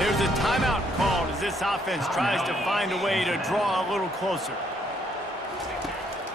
There's a timeout called as this offense tries to find a way to draw a little closer.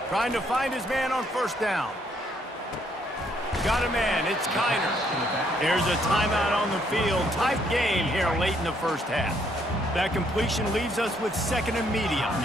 Trying to find his man on first down. Got a man. It's Kiner. There's a timeout on the field. Tight game here late in the first half. That completion leaves us with second and medium.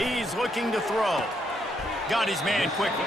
He's looking to throw. Got his man quickly.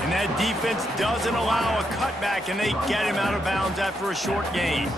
And that defense doesn't allow a cutback, and they get him out of bounds after a short gain.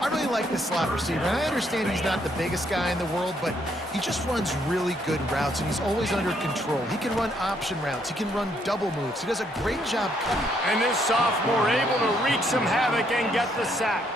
I really like this slot receiver, and I understand he's not the biggest guy in the world, but he just runs really good routes, and he's always under control. He can run option routes. He can run double moves. He does a great job cutting. And this sophomore able to wreak some havoc and get the sack.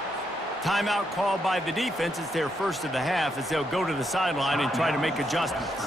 Timeout called by the defense. It's their first of the half as they'll go to the sideline and try to make adjustments.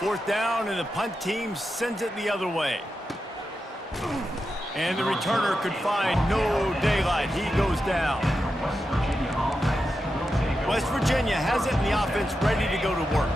Fourth down, and the punt team sends it the other way. And the returner could find no daylight. He goes down. West Virginia has it in the offense ready to go to work.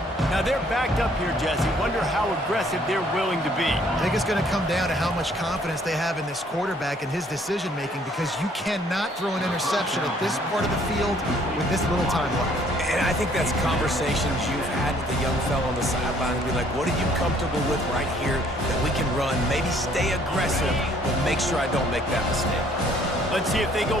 Now they're backed up here, Jesse. Wonder how aggressive they're willing to be. I think it's going to come down to how much confidence they have in this quarterback and his decision-making because you cannot throw an interception at this part of the field with this little time left. And I think that's conversations you've had with the young fellow on the sideline and be like, what are you comfortable with right here that we can run? Maybe stay aggressive, but make sure I don't make that mistake. Let's see if they go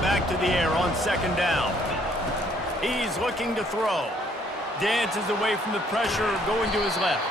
back to the air on second down. He's looking to throw. Dances away from the pressure, going to his left.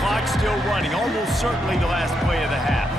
Clock still running, almost certainly the last play of the half.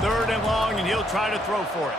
Third and long, and he'll try to throw for it.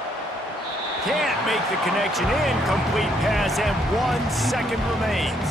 Make the connection. Incomplete pass, and one second remains.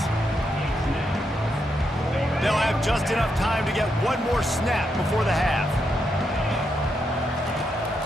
They'll have just enough time to get one more snap before the half.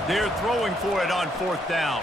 They're throwing for it on fourth down.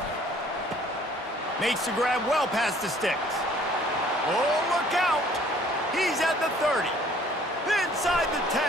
Makes the grab well past the sticks. Oh, look out! He's at the 30. Inside the 10.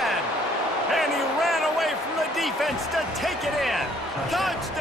And he ran away from the defense to take it in. Touchdown.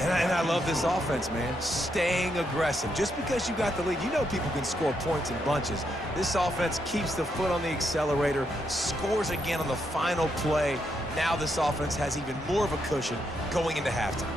And I, and I love this offense, man. Staying aggressive. Just because you got the lead, you know people can score points in bunches. This offense keeps the foot on the accelerator, scores again on the final play. Now this offense has even more of a cushion going into halftime.